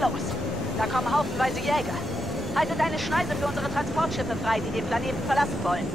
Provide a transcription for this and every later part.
los. Da kommen haufenweise Jäger. Halte deine Schneise für unsere Transportschiffe frei, die den Planeten verlassen wollen.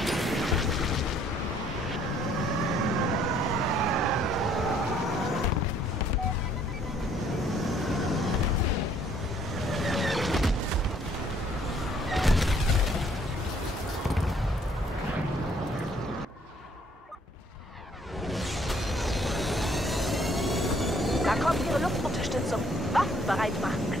Luftunterstützung. Waffen bereit machen.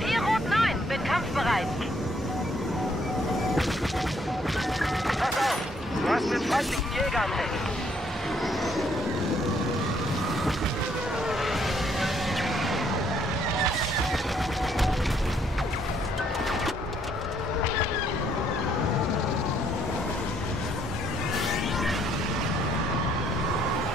4 Rot 9, bin kampfbereit. Pass auf! Du hast einen feindlichen Jäger am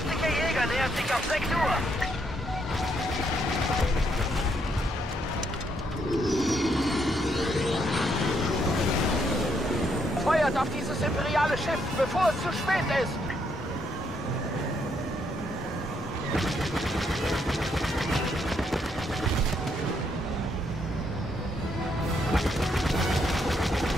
Feindlicher Jäger nähert sich auf 6 Uhr. Feuert auf dieses imperiale Schiff, bevor es zu spät ist!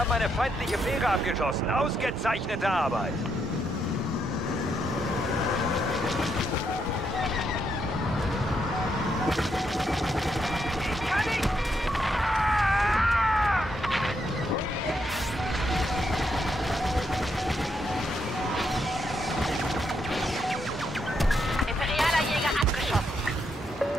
Haben eine feindliche Fähre abgeschossen. Ausgezeichnete Arbeit.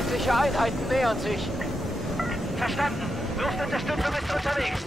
Feindliche Einheiten nähern sich. Verstanden. Luftunterstützung ist unterwegs.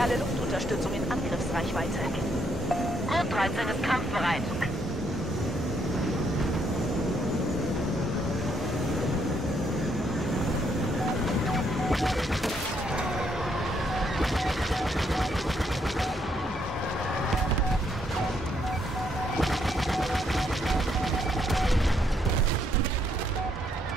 Imperiale Luftunterstützung in Angriffsreichweite. Rot 13 ist kampfbereit.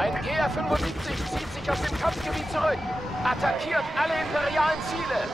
Ein GR-75 zieht sich aus dem Kampfgebiet zurück. Attackiert alle imperialen Ziele.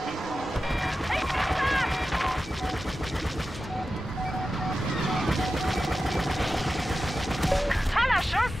Toller Schuss.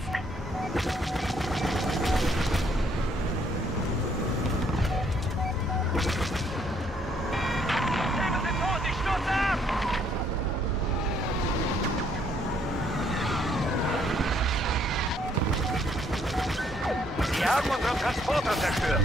Sie haben unseren Transporter zerstört.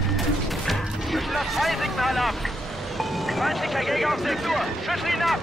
Schüttel das Fallsignal ab! Feindlicher Jäger auf 6 Uhr! Schüttel ihn ab!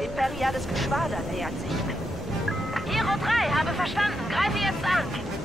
Imperiales Geschwader nähert sich. Hero 3, habe verstanden. Greife jetzt an.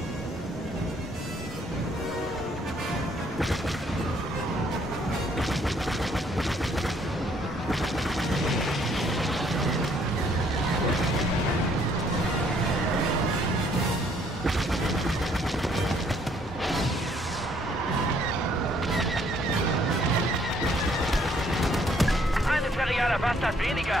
Eine feriale Bastard weniger.